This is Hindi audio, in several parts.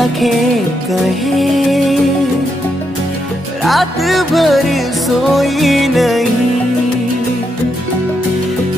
आँखें कहे। रात भर सोई नहीं।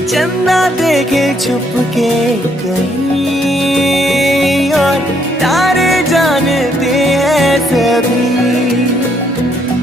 चंदा देखे छुप के कहीं। और तारे जानते हैं सभी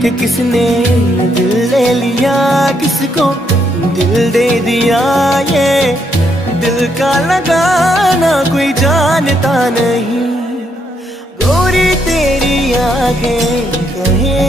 कि किसने दिल ले लिया, किसको दिल दे दिया ये। दिल का लगाना कोई जानता नहीं। आँखें कहे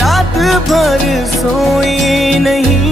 रात भर सोई नहीं,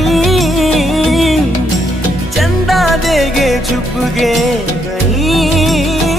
चंदा देगे छुप गे कहीं,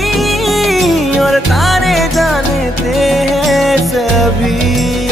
और तारे जानते हैं सभी।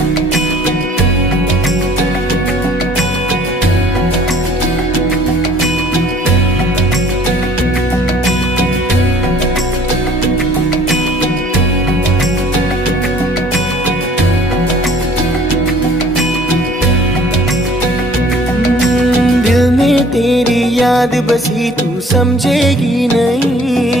तेरी याद बसी तू समझेगी नहीं।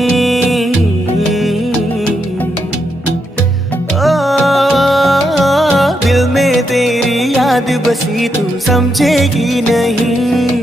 तेरी याद बसी तू समझेगी नहीं।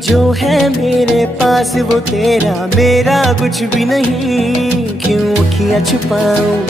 जो है मेरे पास वो तेरा, मेरा कुछ भी नहीं। क्यों अखियाँ छुपाऊं?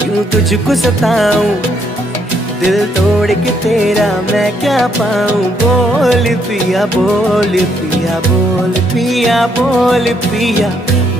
क्यों तुझको सताऊं? दिल तोड़ के तेरा मैं क्या पाऊँ? बोल पिया बोल पिया बोल पिया बोल पिया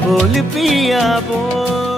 बोल पिया, बोल